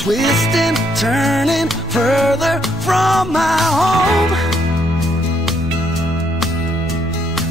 twisting, turning further from my home.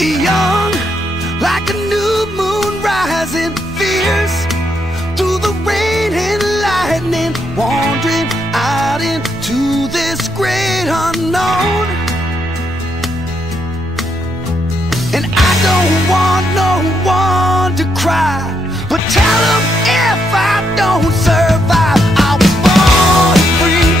You're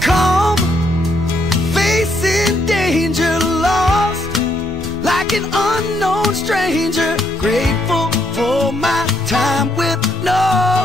calm, facing danger, lost like an unknown stranger, grateful for my time with no.